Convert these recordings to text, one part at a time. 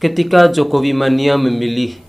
Ketika Jokowi Mania memilih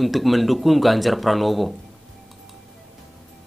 untuk mendukung Ganjar Pranowo,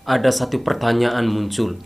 ada satu pertanyaan muncul.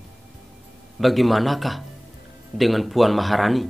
Bagaimanakah dengan Puan Maharani?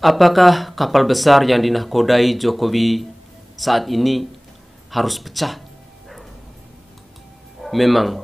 Apakah kapal besar yang dinahkodai Jokowi saat ini harus pecah? Memang,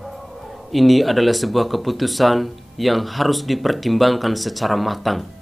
ini adalah sebuah keputusan yang harus dipertimbangkan secara matang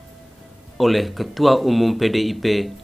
oleh Ketua Umum PDIP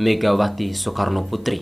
Megawati Soekarno Putri.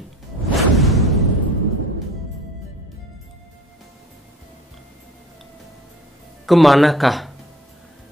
Ke manakah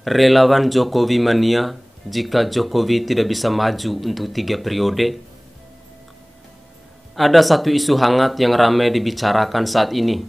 relawan Jokowi mania jika Jokowi tidak bisa maju untuk tiga periode? Ada satu isu hangat yang ramai dibicarakan saat ini,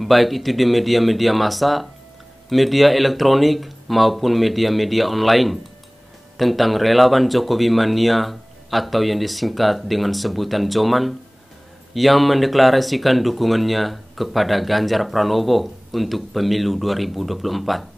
baik itu di media-media massa, media elektronik, maupun media-media online, tentang relawan Jokowi mania atau yang disingkat dengan sebutan Joman, yang mendeklarasikan dukungannya kepada Ganjar Pranowo untuk pemilu 2024.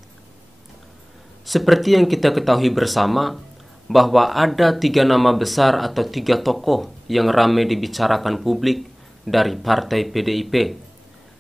Seperti yang kita ketahui bersama, bahwa ada tiga nama besar atau tiga tokoh yang ramai dibicarakan publik dari partai PDIP,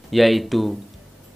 yaitu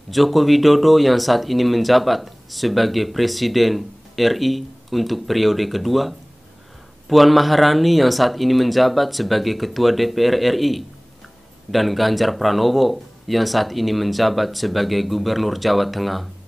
Joko Widodo yang saat ini menjabat sebagai Presiden RI untuk periode kedua, Puan Maharani yang saat ini menjabat sebagai Ketua DPR RI, dan Ganjar Pranowo yang saat ini menjabat sebagai Gubernur Jawa Tengah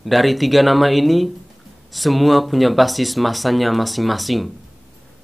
dari tiga nama ini, semua punya basis masanya masing-masing,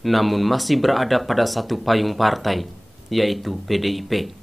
namun masih berada pada satu payung partai, yaitu PDIP.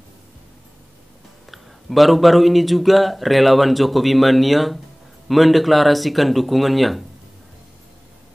Baru-baru ini juga relawan Jokowi Mania mendeklarasikan dukungannya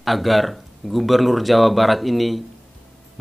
agar Gubernur Jawa Barat ini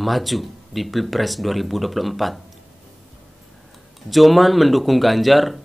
maju di Pilpres 2024. Joman mendukung Ganjar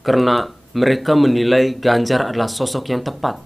karena mereka menilai Ganjar adalah sosok yang tepat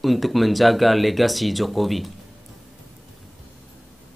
untuk menjaga legasi Jokowi.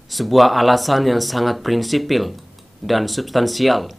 Sebuah alasan yang sangat prinsipil dan substansial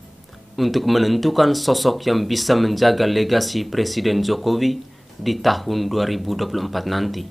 untuk menentukan sosok yang bisa menjaga legasi Presiden Jokowi di tahun 2024 nanti.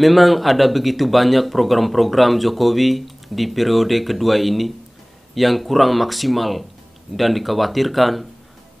Memang ada begitu banyak program-program Jokowi di periode kedua ini yang kurang maksimal dan dikhawatirkan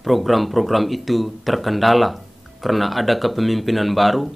program-program itu terkendala karena ada kepemimpinan baru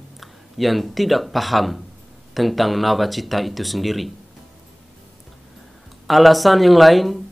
yang tidak paham tentang nawacita itu sendiri. Alasan yang lain,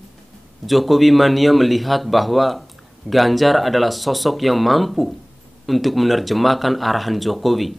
Jokowi mania melihat bahwa Ganjar adalah sosok yang mampu untuk menerjemahkan arahan Jokowi.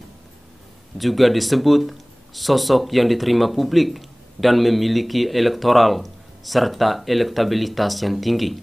Juga disebut sosok yang diterima publik dan memiliki elektoral serta elektabilitas yang tinggi.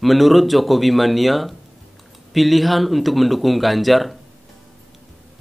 Menurut Jokowi Mania, pilihan untuk mendukung Ganjar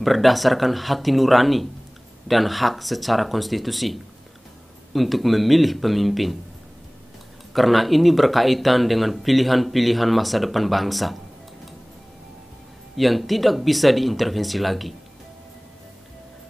berdasarkan hati nurani dan hak secara konstitusi untuk memilih pemimpin. Karena ini berkaitan dengan pilihan-pilihan masa depan bangsa yang tidak bisa diintervensi lagi.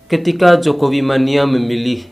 Ketika Jokowi Mania memilih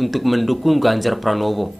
untuk mendukung Ganjar Pranowo,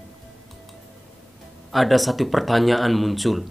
ada satu pertanyaan muncul.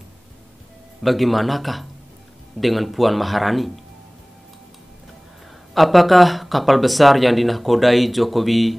Bagaimanakah dengan Puan Maharani? Apakah kapal besar yang dinahkodai Jokowi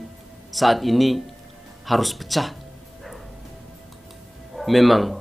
saat ini harus pecah? Memang,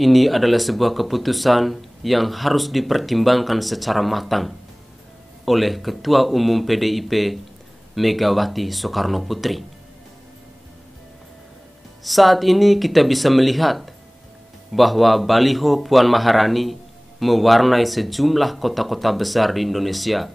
ini adalah sebuah keputusan yang harus dipertimbangkan secara matang oleh Ketua Umum PDIP Megawati Soekarno Putri. Saat ini kita bisa melihat bahwa baliho Puan Maharani mewarnai sejumlah kota-kota besar di Indonesia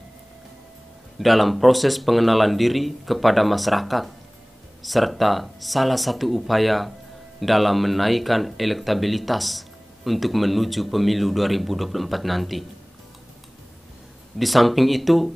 dalam proses pengenalan diri kepada masyarakat serta salah satu upaya dalam menaikkan elektabilitas untuk menuju pemilu 2024 nanti. Di samping itu,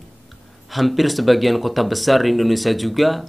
hampir sebagian kota besar di Indonesia juga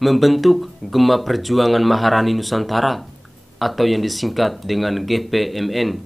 membentuk Gema Perjuangan Maharani Nusantara atau yang disingkat dengan GPMN.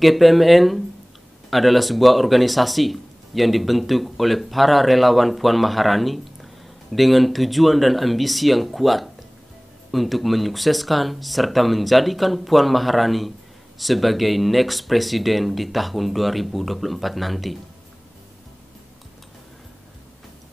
GPMN adalah sebuah organisasi yang dibentuk oleh para relawan Puan Maharani dengan tujuan dan ambisi yang kuat untuk menyukseskan serta menjadikan Puan Maharani sebagai next presiden di tahun 2024 nanti.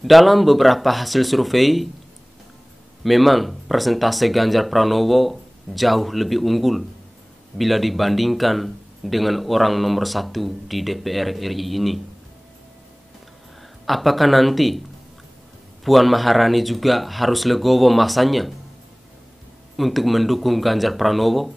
Dalam beberapa hasil survei, memang persentase Ganjar Pranowo jauh lebih unggul bila dibandingkan dengan orang nomor satu di DPR RI ini. Apakah nanti Puan Maharani juga harus legowo masanya untuk mendukung Ganjar Pranowo?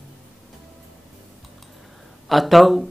Atau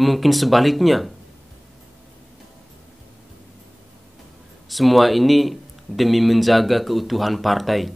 mungkin sebaliknya? Semua ini demi menjaga keutuhan partai.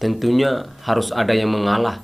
Tentunya harus ada yang mengalah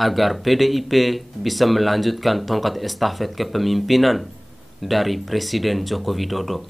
agar PDIP bisa melanjutkan tongkat estafet kepemimpinan dari Presiden Joko Widodo.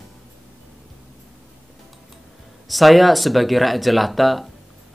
Saya sebagai rakyat jelata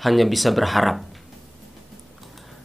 hanya bisa berharap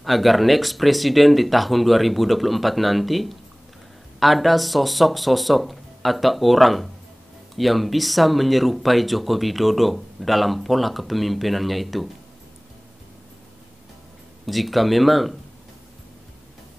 agar next presiden di tahun 2024 nanti ada sosok-sosok atau orang yang bisa menyerupai Joko Widodo dalam pola kepemimpinannya itu. Jika memang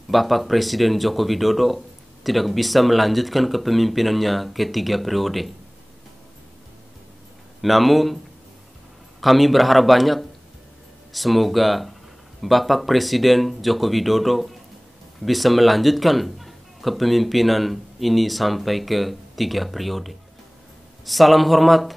Bapak Presiden Joko Widodo tidak bisa melanjutkan kepemimpinannya ketiga periode, namun, kami berharap banyak semoga Bapak Presiden Joko Widodo bisa melanjutkan kepemimpinan ini sampai ke tiga periode. Salam hormat,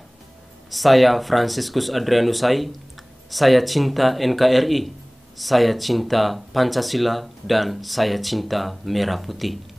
saya Franciscus Adrianusai, saya cinta NKRI, saya cinta Pancasila, dan saya cinta Merah Putih.